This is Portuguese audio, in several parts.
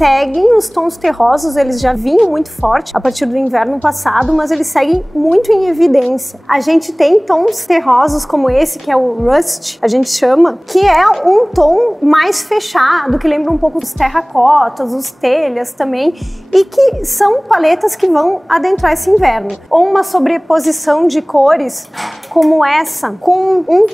seguem os tons terrosos, eles já vinham muito forte a partir do inverno passado, mas eles seguem muito em evidência. A gente tem tons terrosos como esse, que é o Rust, a gente chama, que é um tom mais fechado, que lembra um pouco dos terracotas, os telhas também, e que são paletas que vão adentrar esse inverno. Ou uma sobreposição de cores como essa, com um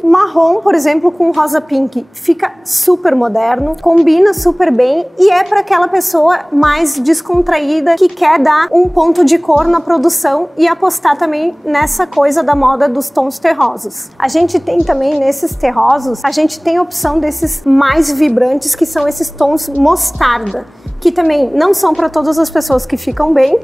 marrom, por exemplo, com rosa pink, fica super moderno, combina super bem e é para aquela pessoa mais descontraída que quer dar um ponto de cor na produção e apostar também nessa coisa da moda dos tons terrosos. A gente tem também nesses terrosos, a gente tem a opção desses mais vibrantes que são esses tons mostarda que também não são para todas as pessoas que ficam bem,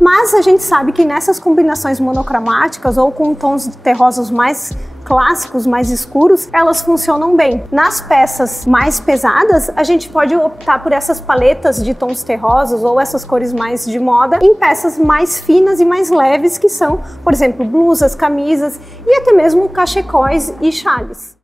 mas a gente sabe que nessas combinações monocromáticas ou com tons terrosos mais clássicos, mais escuros, elas funcionam bem. Nas peças mais pesadas, a gente pode optar por essas paletas de tons terrosos ou essas cores mais de moda em peças mais finas e mais leves, que são, por exemplo, blusas, camisas e até mesmo cachecóis e chales.